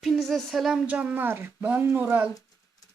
Hepinize selam canlar. Ben Noral.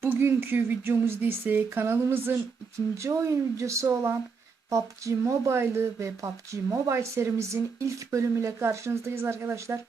Bugünkü videomuzda ise kanalımızın ikinci oyun videosu olan PUBG Mobile'ı ve PUBG Mobile serimizin ilk bölümüyle karşınızdayız arkadaşlar.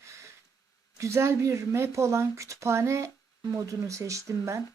Güzel bir map olan kütüphane modunu seçtim ben.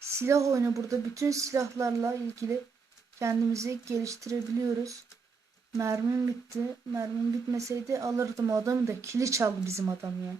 Silah oyunu burada bütün silahlarla ilgili kendimizi geliştirebiliyoruz. Mermim bitti. Mermim bitmeseydi alırdım adamı da kili çaldı bizim adam ya.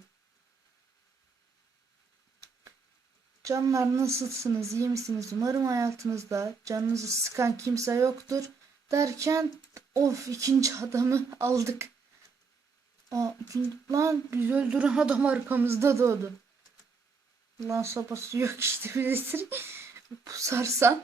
Canlar nasılsınız? iyi misiniz? Umarım hayatınızda canınızı sıkan kimse yoktur. Derken of ikinci adamı aldık. Aa, lan biz öldüren adam arkamızda doğdu. Lan sopası yok işte bilirsin. Pusarsan.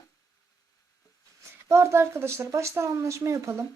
Bu arada arkadaşlar baştan anlaşma yapalım.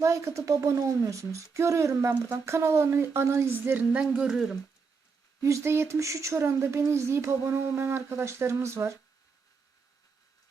Like atıp abone olmuyorsunuz. Görüyorum ben buradan. Kanal ana- analizlerinden görüyorum. %73 oranında beni izleyip abone olmayan arkadaşlarımız var.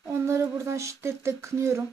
Onları buradan şiddetle kınıyorum.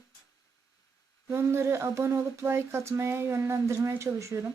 Ve onları abone olup like atmaya yönlendirmeye çalışıyorum.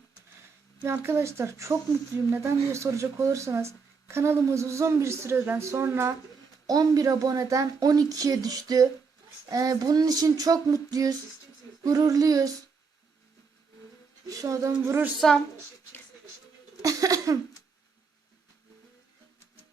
Ve arkadaşlar çok mutluyum. Neden diye soracak olursanız kanalımız uzun bir süreden sonra 11 aboneden 12'ye düştü. Ee, bunun için çok mutluyuz. Gururluyuz. Şu adamı vurursam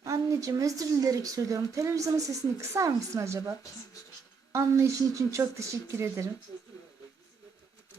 Anneciğim özür dilerim söylüyorum. Televizyonun sesini kısar mısın acaba? Anlayışın için çok teşekkür ederim.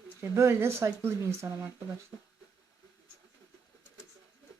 İşte böyle de saygılı bir insanım arkadaşlar.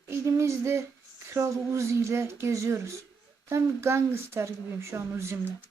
Elimizde Kral Uzi ile geziyoruz. Tam gangster gibiyim şu an Uzi'mle.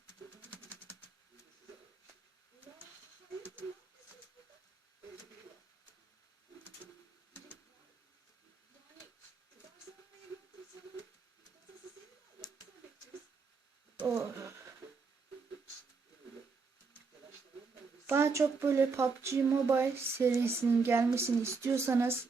Daha çok böyle PUBG Mobile serisinin gelmesini istiyorsanız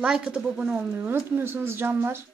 like atıp abone olmayı unutmuyorsunuz canlar.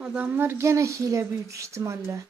Adamlar gene hile büyük ihtimalle.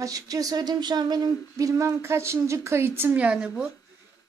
Açıkça söyleyeyim şu an benim bilmem kaçıncı kayıtım yani bu.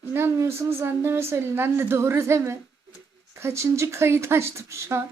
İnanmıyorsanız anneme söyleyin anne doğru deme. Kaçıncı kayıt açtım şu an.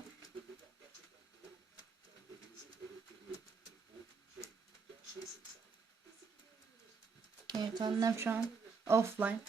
Evet annem şu an offline.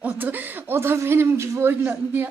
O da, o da benim gibi oyun oynuyor.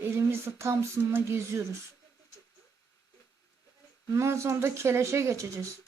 Elimizde Thompson'la geziyoruz. Bundan sonra da keleşe geçeceğiz.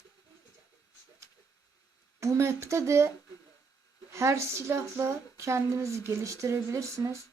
Bu map'te de her silahla kendinizi geliştirebilirsiniz.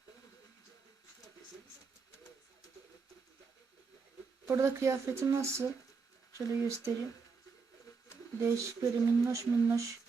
Burada kıyafetim nasıl? Şöyle göstereyim. Değişik böyle minnoş minnoş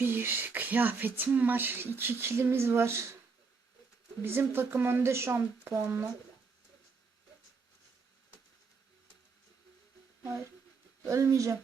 bir kıyafetim var. İki kilimiz var. Bizim takım önde şu an puanla. Hayır. Ölmeyeceğim.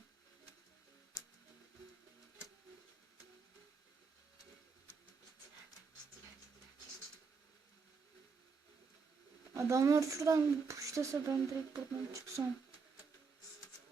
Adamlar şuradan bir puşlasa ben direkt buradan çıksam.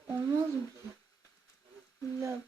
Olmaz mı? Ya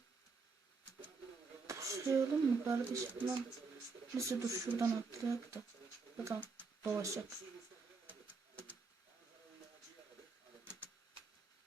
puşlayalım mı kardeşim lan? Neyse dur şuradan atlayak da. Buradan dolaşacak.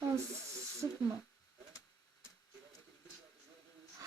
Lan sıkma.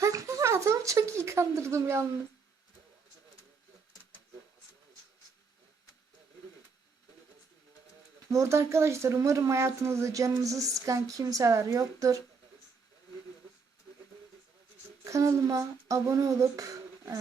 Adamı çok iyi kandırdım yalnız. Bu arada arkadaşlar umarım hayatınızda canınızı sıkan kimseler yoktur. Kanalıma abone olup eee,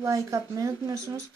like atmayı unutmuyorsunuz.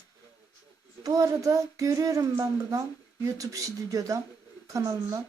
Bu arada görüyorum ben buradan YouTube stüdyodan kanalımdan.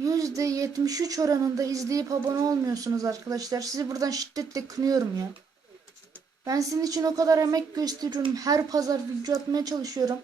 %73 oranında izleyip abone olmuyorsunuz arkadaşlar. Sizi buradan şiddetle kınıyorum ya. Ben sizin için o kadar emek gösteriyorum. Her pazar video atmaya çalışıyorum.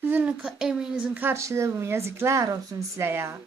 Sizin emeğinizin karşılığı bu? Yazıklar olsun size ya.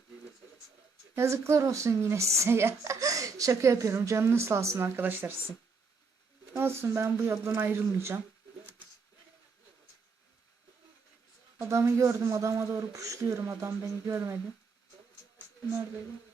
Yazıklar olsun yine size ya. Şaka yapıyorum. Canınız sağ olsun arkadaşlar sizin. Olsun ben bu yoldan ayrılmayacağım. Adamı gördüm. Adama doğru puşluyorum. Adam beni görmedi. Nerede? bu?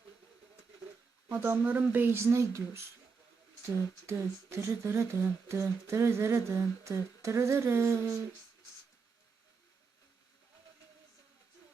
Adamların base'ine gidiyoruz.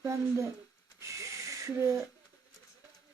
Ben de şuraya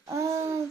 Aa,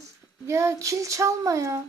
ya kil çalma ya.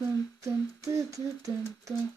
Dın dın dı dı dın dın.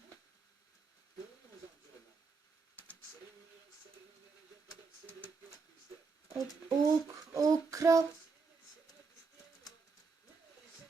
Ok, ok, kral.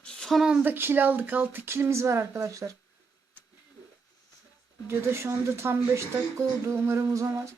Son anda kill aldık. 6 killimiz var arkadaşlar. Videoda şu anda tam 5 dakika oldu. Umarım uzamaz.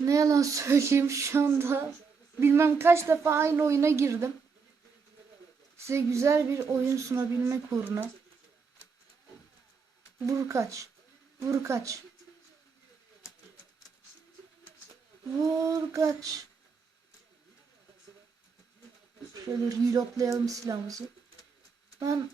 Ne yalan söyleyeyim şu anda. Bilmem kaç defa aynı oyuna girdim. Size güzel bir oyun sunabilmek uğruna. Vur kaç. Vur kaç. Vur kaç. Şöyle reloadlayalım silahımızı. Lan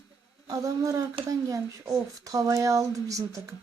adamlar arkadan gelmiş. Of tavaya aldı bizim takım.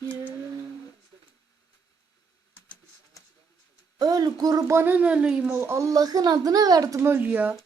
Bir- Kurbanın öleyim ol. Allah'ın adını verdim öl ya.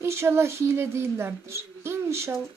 İnşallah hile değillerdir. İnşallah.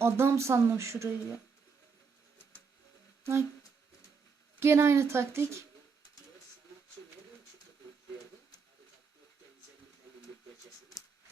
Adam sandım şurayı ya. Gene aynı taktik.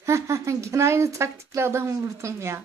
Gene aynı taktikle adamı vurdum ya.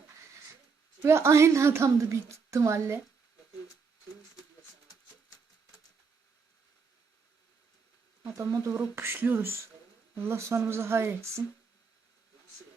Ve aynı adamdı büyük ihtimalle. Adama doğru puşluyoruz. Allah sonumuzu hayretsin.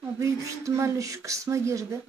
O büyük ihtimalle şu kısma girdi.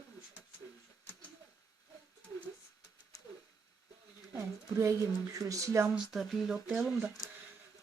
Evet buraya girmiş. Şöyle silahımızı da reloadlayalım da.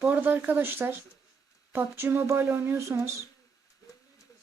Bu arada arkadaşlar PUBG Mobile oynuyorsunuz.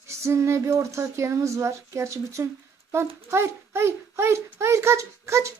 Sizinle bir ortak yanımız var. Gerçi bütün... Lan hayır hayır hayır hayır kaç kaç.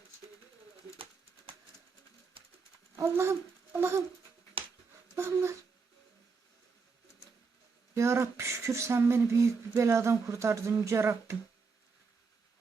Allah'ım Allah'ım. Allah'ım lan. Ya Rabbi şükür sen beni büyük bir beladan kurtardın Yüce Rabbim.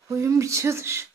Oyun bitiyordur.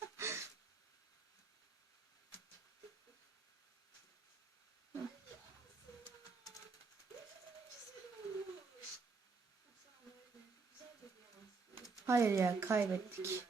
Hayır ya kaybettik.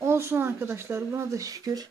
Olsun arkadaşlar buna da şükür.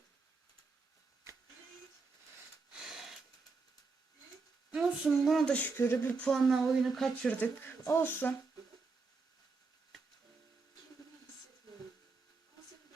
Olsun buna da şükür bir puanla oyunu kaçırdık. Olsun.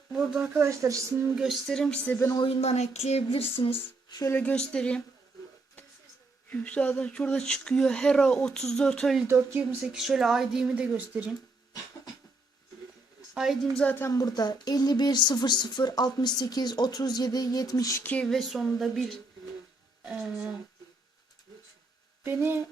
Burada arkadaşlar ismimi göstereyim size. Ben oyundan ekleyebilirsiniz. Şöyle göstereyim. Zaten şurada çıkıyor. Hera 34 54 28 şöyle ID'mi de göstereyim. ID'm zaten burada. 51 00 68 37 72 ve sonunda bir ee, beni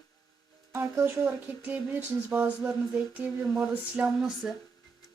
arkadaş olarak ekleyebilirsiniz. Bazılarınızı ekleyebilirim. Bu arada silahım nasıl?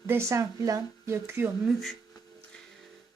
Desen filan yakıyor. Mük.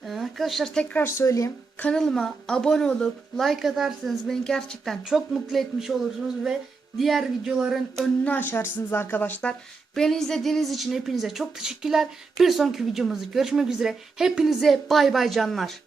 Ee, arkadaşlar tekrar söyleyeyim. Kanalıma abone olup like atarsanız beni gerçekten çok mutlu etmiş olursunuz ve diğer videoların önünü açarsınız arkadaşlar. Beni izlediğiniz için hepinize çok teşekkürler. Bir sonraki videomuzda görüşmek üzere. Hepinize bay bay canlar.